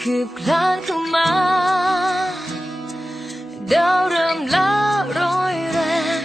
คืบคลานเข้ามาดาวเริ่มละโรยแรง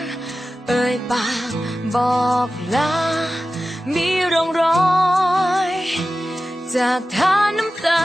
เอ่ยปากบอกลา มีร่องรอย จากทาน้ำตา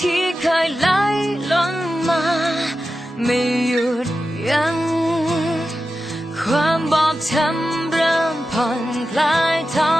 ที่เคยไหลล้นมา ไม่หยุดยัง้งความบอบช้ำเริ่มผ่อนคลายทรมานเริ่มจ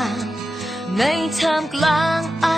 าง ในท่ามกลางไอ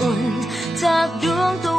อุ่น จากดวงต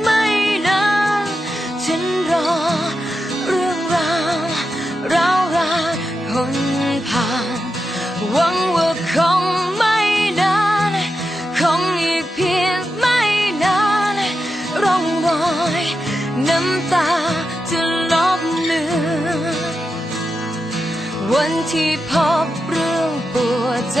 วันที่พบเรื่องปวดใจ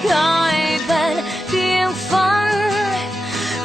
เคยเป็นเพียงฝัน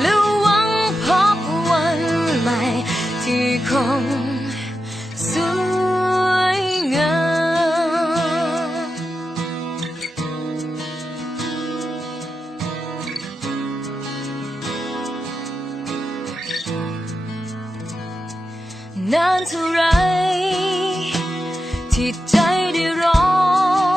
และหวังพบวันใหม่ ที่คงสวยงามนานเท่าไรที่ใจ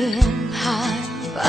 ลี่นผ่านไป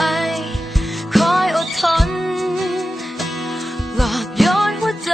คอยอดทน หลอกย้อนหัวใจ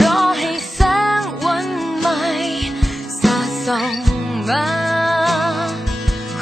รอให้แสงวันใหม่ สาส่องมา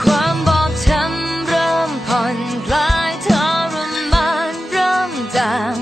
ความบอกช้ำเริ่มผ่อนคลายทรมานเริ่มจาง